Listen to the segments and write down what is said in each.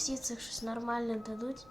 цікаво, всі цих щось нормальне дадуть.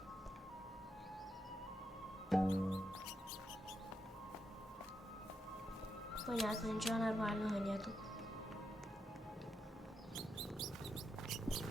Понятно, нічого нормального нету.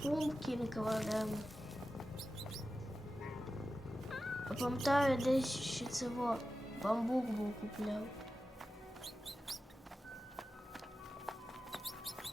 Пумпкін кладемо. А Пам'ятаю, десь ще цього бамбук був купляв.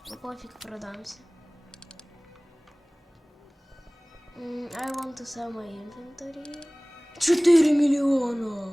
Ну пофіг продамся. М, I want to sell my inventory. 4 мільйона!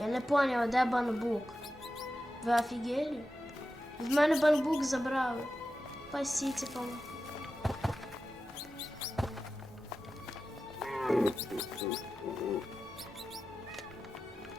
Я не поняв, де бамбук? Ви офігели? В мене бамбук забрали. Пасіться, по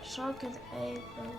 Шокет Ейпл.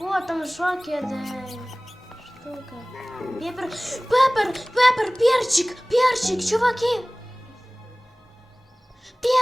О, там шокет Ей. Штука. Пепер. Пепер! Пепер! Перчик! Перчик, чуваки!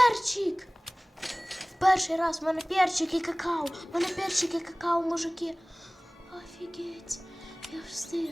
Перчик! В перший раз в мене перчик і какао. В мене перчик і какао, мужики. Офігеть. Я встиг.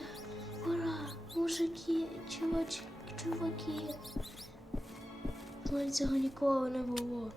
Ура! Мужики, чувач, чуваки. У мене цього ніколи не було.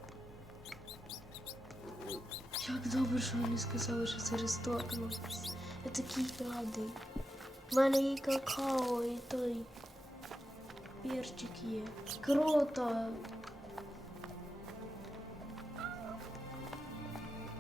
Як добре, що вони сказали, що це рестокнуло. Я такий радий. У мене і какао, і той перчик є. Круто.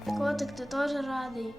Котик, ти теж радий.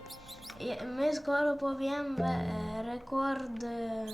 Ми скоро поб'ємо е, рекорд е,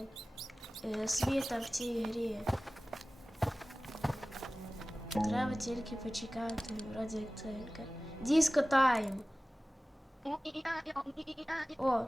е, світа в цій грі. Треба тільки почекати, вроді як це. Диско тайм. О,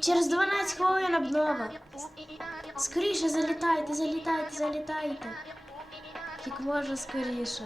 через 12 хвилин обнова. Скоріше залітайте, залітайте, залітайте. Як можна скоріше.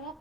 О,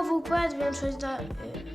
в упед він щось да. е,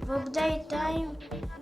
В update time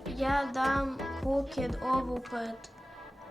я дам кукід овупет.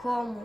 Кому?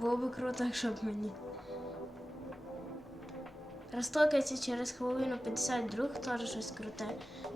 Було би круто, щоб мені. Розтокається через хвилину 52, теж щось круте.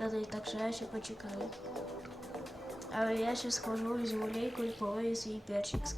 Дадуть, так що я ще почекаю. Але я ще схожу, візьму лейку і полию свій перчик з.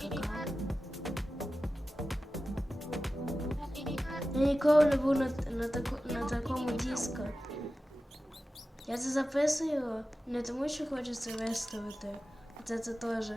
Я ніколи не був на, на, таку, на такому диско. Я це записую не тому, що хочу це виставити. Це це теж.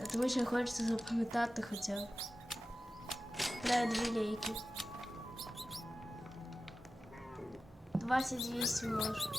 А тому що хочеться запам'ятати хоча б. Треба дві лейки. 28 може.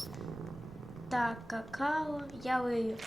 Так, какао я вию.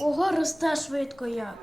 Ого, росте швидко як.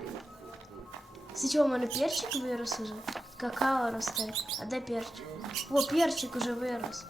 З чого в мене перчик вирос уже? Какао росте. А де перчик? О, перчик уже вирос.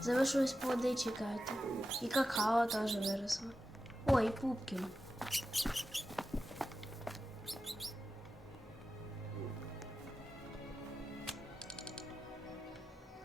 Залишилось плоди чекати. І какао теж виросло. Ой, і пупкін.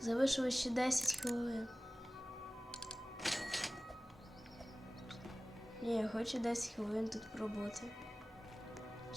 Залишилось ще 10 хвилин. Ні, я хочу 10 хвилин тут пробути.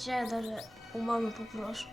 Ще я даже у мами попрошу.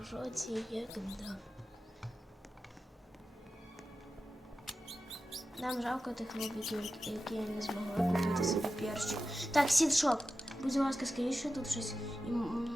В жоці є. Нам жалко тих хлопців, які не змогли купити собі перчик. Так, сідшоп. Будь ласка, скажіть, що тут щось м-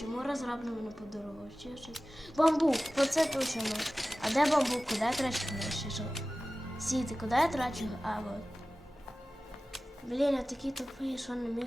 Чому розроблено не подорожче? Ще щось. Бамбук, оце точно. А де бамбук? Куди я трачу гроші? Сіти, куди я трачу? А, от. Блін, я такий тупий, що не міг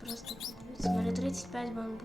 просто подивитися. У мене 35 бамбук.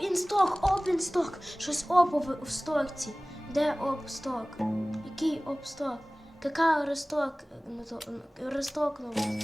Оп, інсток, оп, інсток. Щось оп в, в стокці. Де оп сток? Який оп сток? Какао росток? Ну, то, ну, Розтокнувся.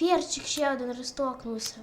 Перчик ще один розтокнувся.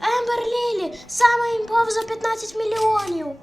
Ембер Лілі! Саме імпов за 15 мільйонів!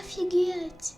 Офігеть!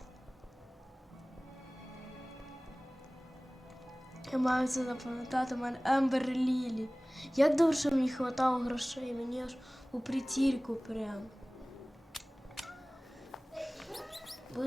Я маю це запам'ятати, у мене Ембер Лілі. Як довше мені хватало грошей, мені аж у притірку прям.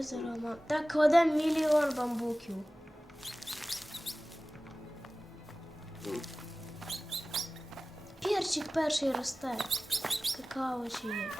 Здорова. Так, кладемо мільйон бамбуків. Перчик перший росте. Какао чи є.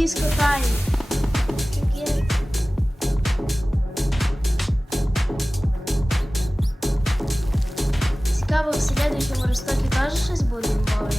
Диско тайм. Цікаво, в следующем ростокі теж щось буде, мало,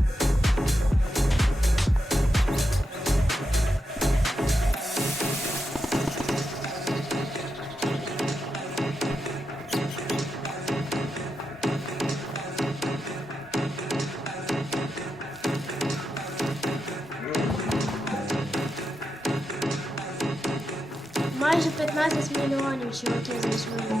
чуваки зайшли.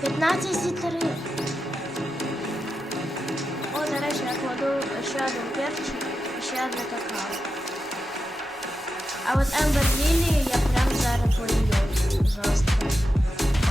15 зітри. О, нарешті я кладу ще один перчик і ще одне какао. А от Ембер Лілі я прям зараз полюю. Жорстко.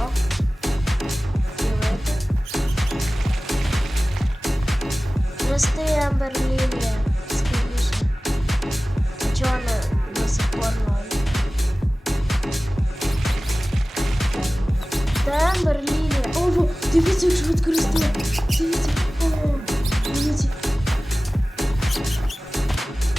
Оп. Дивити. Рости Ембер Лілі. Дивіться, як швидко росте. Дивіться. Дивіться.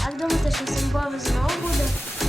А як думаєте, що Симбові знову буде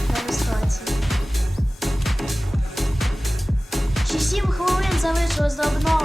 на висоці? Ще 7 хвилин залишилось до.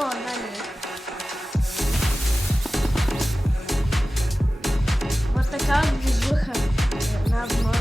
О, на ні. Вот така от движуха на обмані.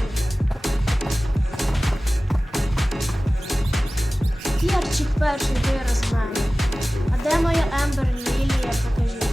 Перчик перший вираз в. А де моя Ембер Лілія? Покажіть.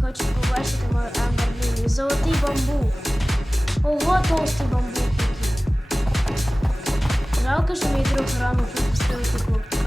Хочу побачити мою Ембер Лілію. Золотий бамбук. Ого, толстий бамбук який. Жалко, що мій друг рано пропустив. Таку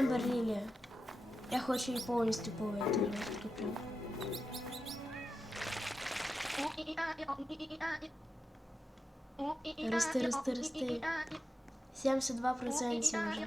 Ембер Лілія. Я хочу її повністю повити. Куплю. Рости, рости, рости. 72% вже.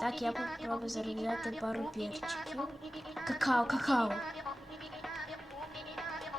Так, я попробую заробляти пару перчиків. Какао, какао.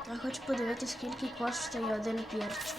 Я хочу подивитися, скільки коштує один перчик.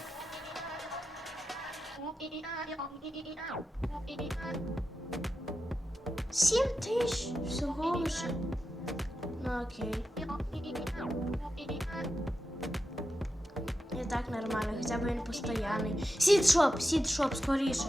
7 тисяч всього лише. Ну окей. І так нормально, хоча б він постоянний. Сідшоп, сідшоп, скоріше.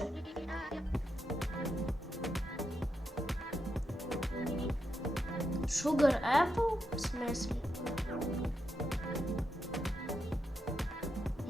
Sugar Apple? В смысле?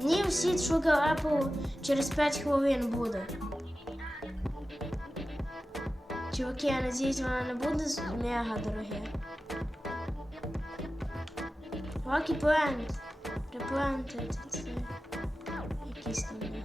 New Seed Sugar Apple через 5 хвилин буде. Чуваки, я надіюсь, воно не буде мега дороге. Lucky Plant. Replanted. Це якісь там. є.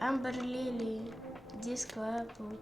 Amber Lily. Apple.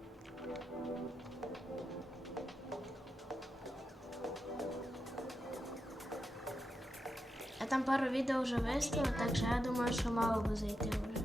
Там пару відео вже виставила, так що я думаю, що мало би зайти вже.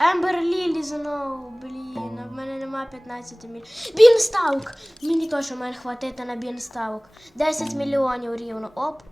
Ембер Лілі знову, блін, а в мене нема 15 мільйонів. Бінставок! Мені точно має хватити на бінставок. 10 мільйонів рівно. Оп.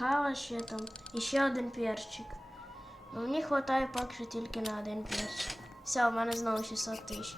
Какао ще там. І ще один перчик. Ну, мені хватає поки що тільки на один перчик. Все, у мене знову 600 тисяч.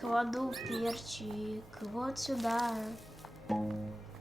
Кладу перчик вот сюда.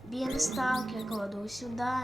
Бенсталк я кладу сюда.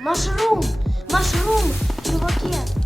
Машрум! Машрум! Чуваки!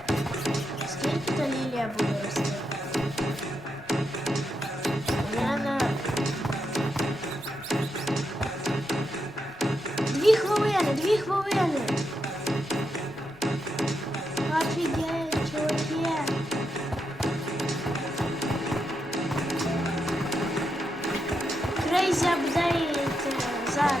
Crazy апдейт е, зараз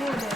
буде.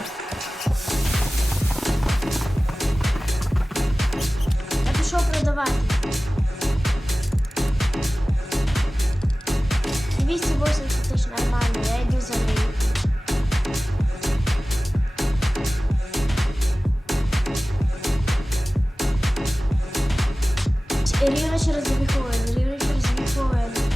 Я пішов продавати.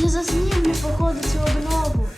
Я не походу, цю обнову.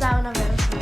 Все, да, вона виросла.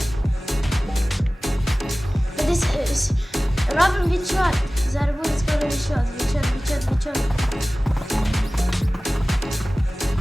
Е, Робимо відчет. Зараз буде скоро.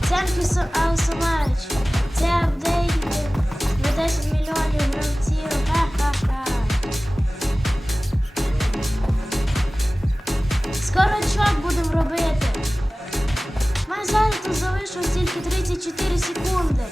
Thank you so, uh, so much. Це апдейт на 10 мільйонів гравців. Ха-ха-ха. Скоро чок будемо робити. Мене зараз тут залишилось тільки 34 секунди.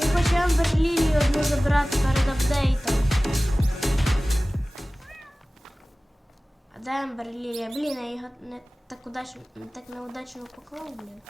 Хочу Лілію одну забрати перед апдейтом. А де Ембер Лілія? Блін, я його не так удачно, так неудачно поклав, блін.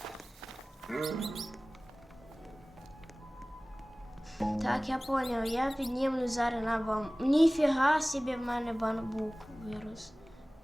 Так, я понял. Я піднімлю зараз на бам. Ніфіга собі в мене бамбук вирос.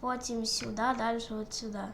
Потім сюди, далі от сюди.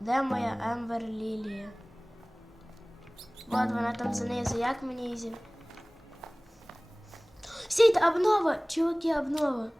Де моя Ембер Лілія? От вона там знизу, як мені її. Стійте, обнова! Чуваки, обнова.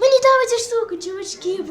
Мені цю штуку, чувачки.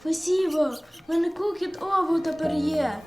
Спасибо. У мене кукіт ову тепер є.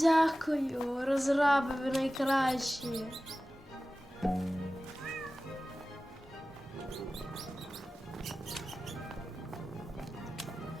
Дякую, розраби, ви найкращі.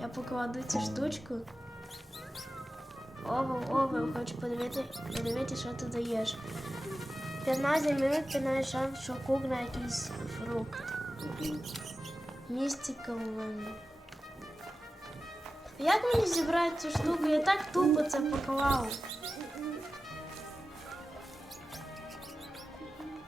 Я покладу цю штучку. Ову, ову, хочу подивити, подивити, що ти даєш. 15 минут ти шанс, що кук якийсь фрукт. Містика у мене. Як мені зібрати цю штуку? Я так тупо це поклав.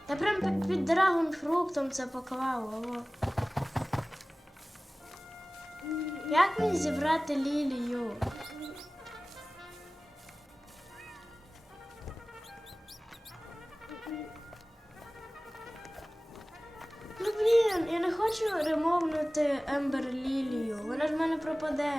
Я прям під, драгом фруктом це поклав. Алло. Як мені зібрати лілію? Хочу ремовнути Ембер Лілію. Вона ж в мене пропаде.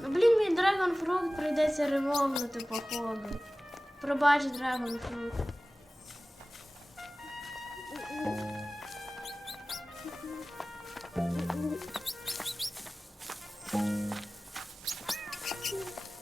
Ну блін, мій Драгон Фрукт прийдеться ремовнути, походу. Пробач, Драгон Фрукт.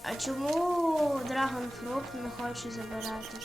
А чому Драгон Фрукт не хоче забирати?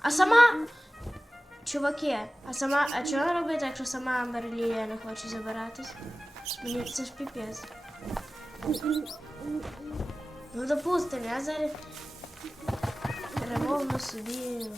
А сама. Чуваки, а сама. А чого робити, якщо сама Амбер Лілія не хоче забиратись? Мені це ж піпець. Ну допустим, я зараз ремовну собі.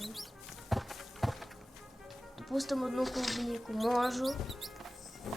Допустимо одну клубніку можу.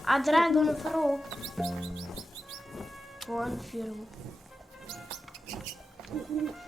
А Драгон Фрукт. Конфірм.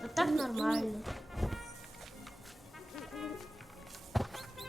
Отак нормально.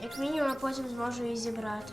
Як мінімум, я потім зможу її зібрати.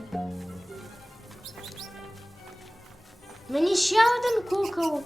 Мені ще один кукол.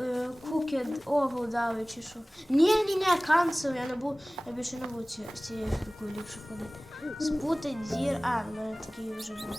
Е, кукет овал дали чи що. Ні, ні, ні, канцел, я не буду. Я більше не буду з цією штукою ліпше ходити. Спутать зір. А, в мене такий вже був.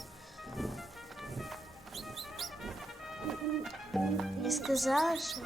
Не сказала, що.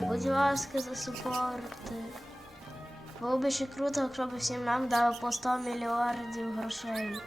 Будь ласка, за супорти. Було б ще круто, якщо б всім нам дали по 100 мільярдів грошей.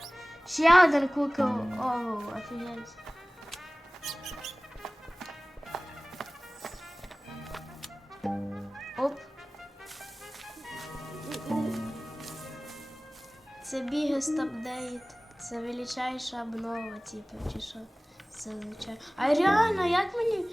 Ще один кукол. Ого, офігеть. Оп. Це biggest update. Це величайша обнова, типу, чи що. Це означає. А реально, як мені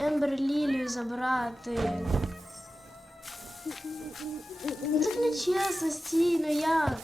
Ембер Лілію забрати? Ну так не чесно, стій, ну як?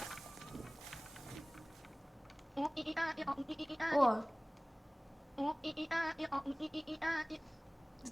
О,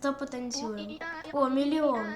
то потанцюємо. О, мільйон.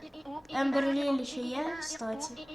Ембер Лілі ще є, кстати?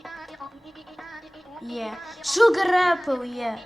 Є. Sugar Apple є.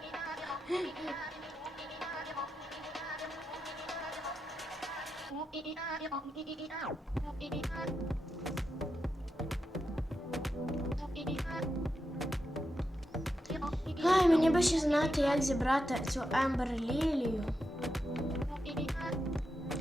Ай, мені би ще знати, як зібрати цю Ембер Лілію.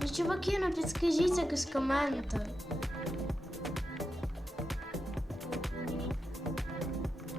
Ну, чуваки, ну підскажіть якийсь коментар.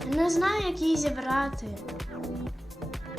Не знаю, як її зібрати.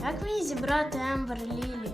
Як мені зібрати Ембер Лілі?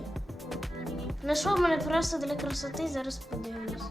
Знайшов мене просто для красоти, зараз подивлюсь.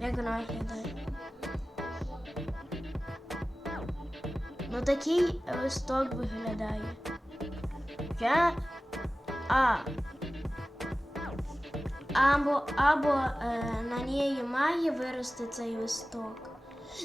Як вона виглядає. Ну такий листок виглядає. Я. А. Або, або е, на ній має вирости цей листок.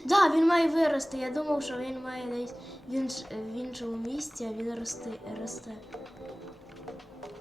Да, він має вирости. Я думав, що він має десь в, в іншому місці, а він росте. росте.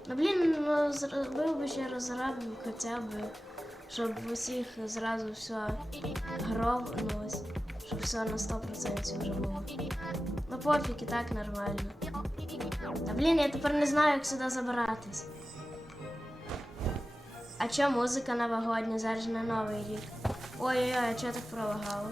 Ну блін, ну зробив би ще розрабів хоча б, щоб усіх зразу все гровнулось, щоб все на 100% вже було. Ну пофіг і так нормально. Та блін, я тепер не знаю, як сюди забиратись. А чо музика новогодня, зараз на новий рік? Ой-ой-ой, а чого так пролагало?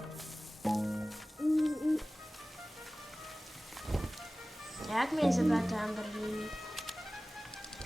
Як мені забрати Амбер Лілі?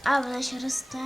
А, вона ще росте.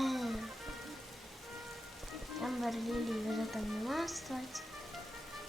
Ембер Лілі вже там нема стать.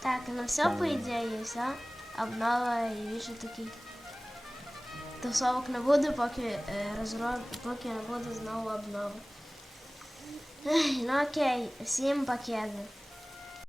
Так, ну все, по ідеї, все. Обнова і більше такий. Тусовок не буде, поки е, розроб... поки не буде знову обнова. Ну окей, всім пакети.